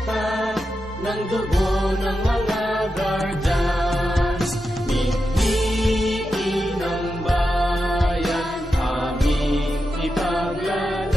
mata ng dugo ng mga guardians. Piliin ang bayan, aming ipaglalaban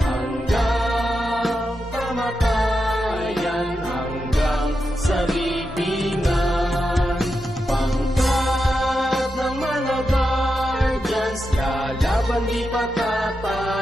hanggang kamatayan, hanggang sa libingan. Pangkat ng mga guardians, lalaban di patatay.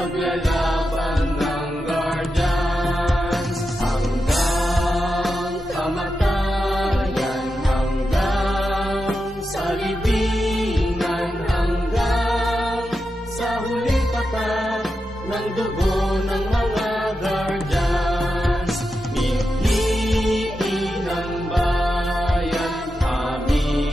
paglalaban ng Guardians hanggang kamatayan, hanggang salibingan, hanggang sa huling tapat ng dugo.